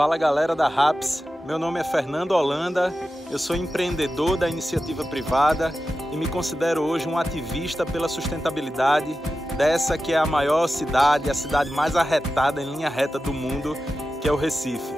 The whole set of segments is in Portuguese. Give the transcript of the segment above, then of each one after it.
Fala galera da RAPS, meu nome é Fernando Holanda, eu sou empreendedor da iniciativa privada e me considero hoje um ativista pela sustentabilidade dessa que é a maior cidade, a cidade mais arretada em linha reta do mundo, que é o Recife.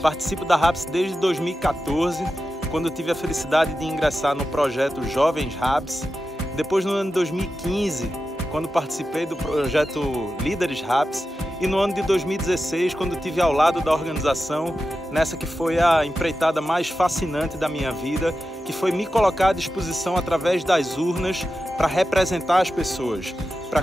Participo da RAPS desde 2014, quando tive a felicidade de ingressar no projeto Jovens RAPS. Depois, no ano de 2015, quando participei do projeto Líderes RAPS e no ano de 2016, quando tive ao lado da organização nessa que foi a empreitada mais fascinante da minha vida, que foi me colocar à disposição através das urnas para representar as pessoas, para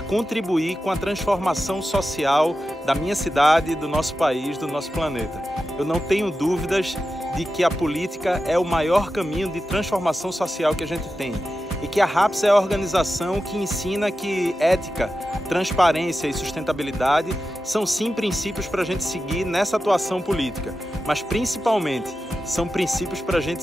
contribuir com a transformação social da minha cidade, do nosso país, do nosso planeta. Eu não tenho dúvidas de que a política é o maior caminho de transformação social que a gente tem e que a RAPS é a organização que ensina que ética, transparência e sustentabilidade são sim princípios para a gente seguir nessa atuação política, mas principalmente são princípios para a gente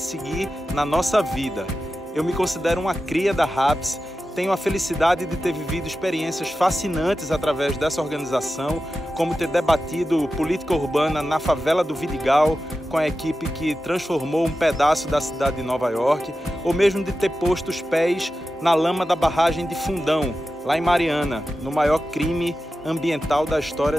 seguir na nossa vida. Eu me considero uma cria da RAPS tenho a felicidade de ter vivido experiências fascinantes através dessa organização, como ter debatido política urbana na favela do Vidigal com a equipe que transformou um pedaço da cidade de Nova York, ou mesmo de ter posto os pés na lama da barragem de Fundão, lá em Mariana, no maior crime ambiental da história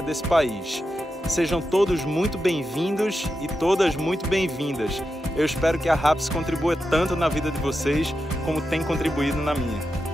desse país. Sejam todos muito bem-vindos e todas muito bem-vindas. Eu espero que a RAPS contribua tanto na vida de vocês como tem contribuído na minha.